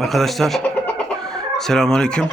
Arkadaşlar Selamünaleyküm.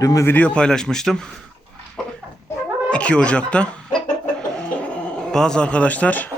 Dün bir video paylaşmıştım. 2 Ocak'ta. Bazı arkadaşlar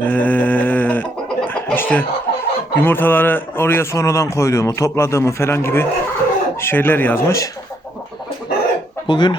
eee, işte yumurtaları oraya sonradan koyduğumu, topladığımı falan gibi şeyler yazmış. Bugün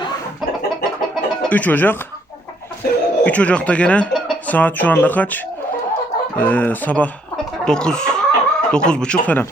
3 Ocak. 3 Ocak'ta gene saat şu anda kaç? Eee, sabah 9 9.30 falan.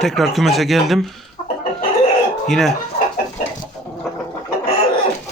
Tekrar kümese geldim. Yine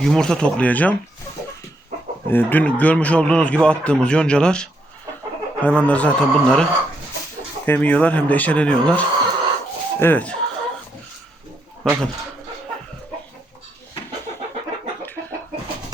yumurta toplayacağım. Ee, dün görmüş olduğunuz gibi attığımız yoncalar. Hayvanlar zaten bunları hem yiyorlar hem de eşeleniyorlar. Evet. Bakın.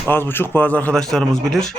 Az buçuk bazı arkadaşlarımız bilir.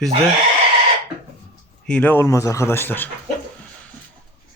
Bizde hile olmaz arkadaşlar.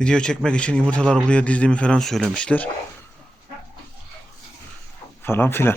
Video çekmek için yumurtaları buraya dizdiğimi falan söylemişler. Falan filan.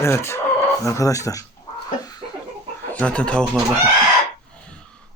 Evet arkadaşlar. Zaten tavuklar bakın.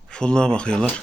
Fulluğa bakıyorlar.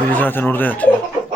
Biri zaten orada yatıyor.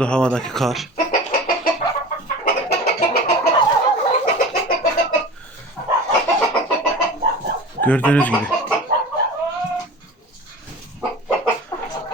Bu da havadaki kar. Gördüğünüz gibi.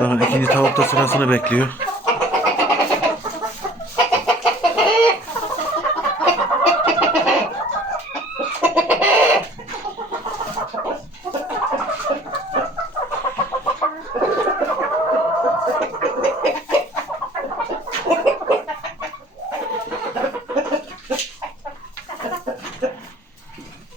Bakın ikinci tavuk da sırasını bekliyor.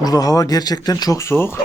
Burada hava gerçekten çok soğuk.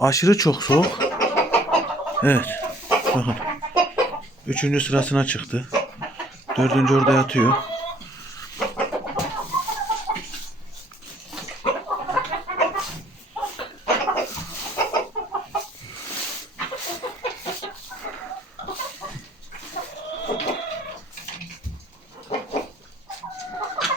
Aşırı çok soğuk. Evet. Bakın. Üçüncü sırasına çıktı. Dördüncü orada yatıyor.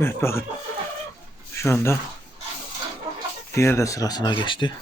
Evet bakın. Şu anda diğer de sırasına geçti.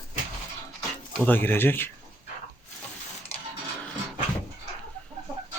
O da girecek.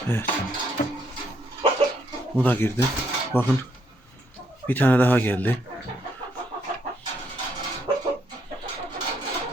Evet. Bu da girdi. Bakın. Bir tane daha geldi.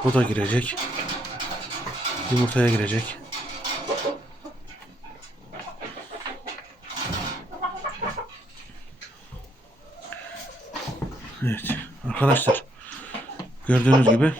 Bu da girecek. Yumurtaya girecek. Evet. Arkadaşlar. Gördüğünüz gibi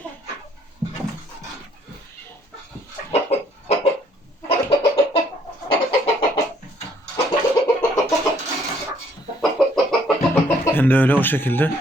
Ben de öyle o şekilde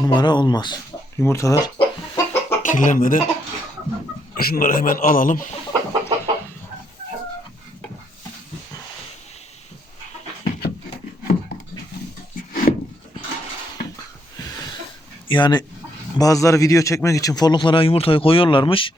numara olmaz. Yumurtalar kirlenmeden şunları hemen alalım. Yani bazıları video çekmek için forluklara yumurtayı koyuyorlarmış.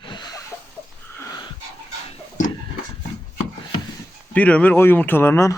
Bir ömür o yumurtalarla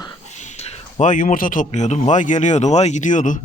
vay yumurta topluyordum. Vay geliyordu. Vay gidiyordu.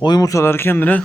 O yumurtaları kendine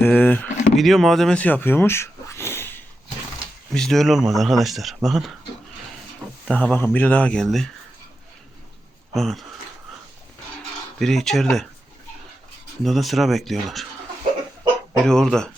e, video malzemesi yapıyormuş. Bizde öyle olmaz arkadaşlar. Bakın. Daha bakın biri daha geldi. Bakın. Biri içeride. Bunda da sıra bekliyorlar. Biri orada.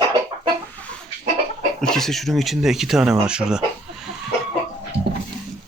İkisi şunun içinde iki tane var şurada.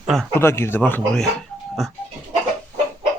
Ah bu da girdi bakın buraya. Ah.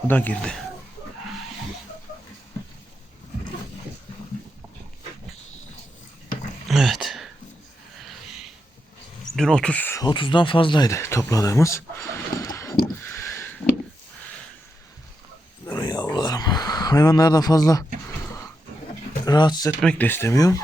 Bu da girdi. Evet. Dün 30 30'dan fazlaydı topladığımız. Durun yavrularım. Hayvanları da fazla rahatsız etmek de istemiyorum.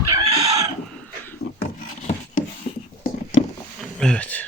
Evet.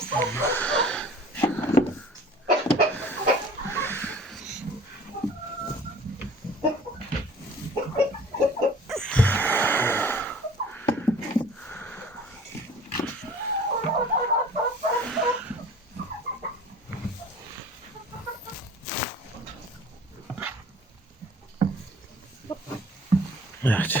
Evet.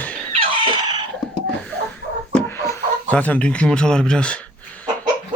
Zaten dünkü yumurtalar biraz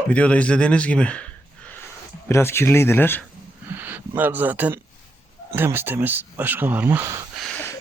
videoda izlediğiniz gibi biraz kirliydiler. Bunlar zaten temiz temiz. Başka var mı?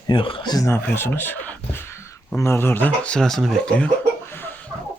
Yok. Siz ne yapıyorsunuz? Bunlar da orada sırasını bekliyor.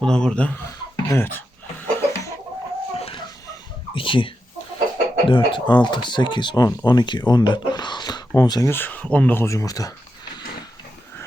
Bu da burada. Evet. 2 4 6 8 10 12 14 18 19 yumurta.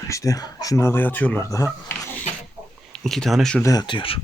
İşte şunlar yatıyorlar daha. İki tane şurada yatıyor.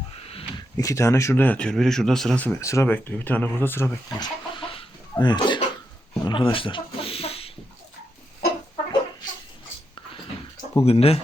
İki tane şurada yatıyor. Biri şurada sırası sıra bekliyor. Bir tane burada sıra bekliyor. Evet. Arkadaşlar. Bugün de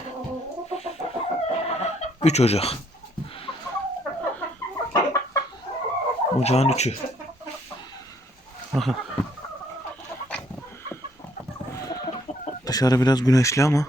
3 Ocak. Ocağın 3'ü. Bakın. Dışarı biraz güneşli ama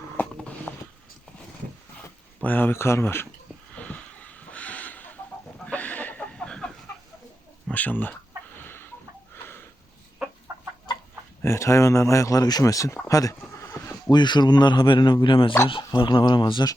Bayağı bir kar var. Maşallah. Evet hayvanların ayakları üşümesin. Hadi. Uyuşur bunlar haberini bilemezler. Farkına varamazlar.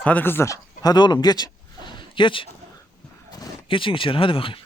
Hadi kızlar. Hadi oğlum geç. Geç. Geçin içeri hadi bakayım.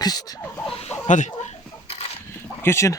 Kıst. Hadi. Geçin.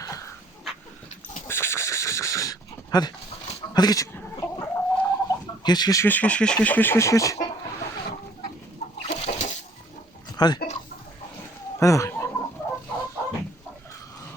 Kıs kıs kıs kıs kıs. Hadi. Hadi geçin. Geç geç geç geç geç geç geç geç geç. Hadi. Hadi bakayım.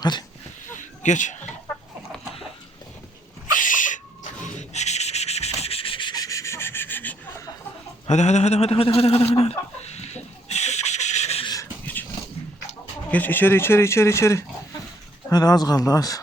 Hadi. Geç. Hadi hadi hadi hadi hadi hadi hadi hadi. Geç. Geç içeri içeri içeri içeri. Hadi az kaldı az.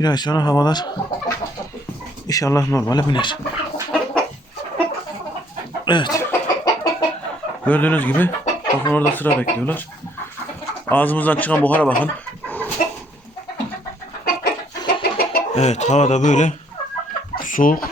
Bir ay sonra havalar inşallah normale biner. Evet. Gördüğünüz gibi bakın orada sıra bekliyorlar. Ağzımızdan çıkan buhara bakın. Evet hava da böyle soğuk.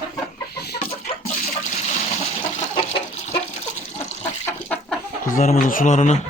Kızlarımızın sularını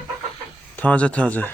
taze taze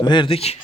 verdik.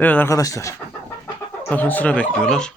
Evet arkadaşlar. Bakın sıra bekliyorlar.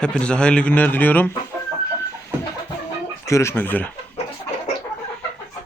Hepinize hayırlı günler diliyorum. Görüşmek üzere.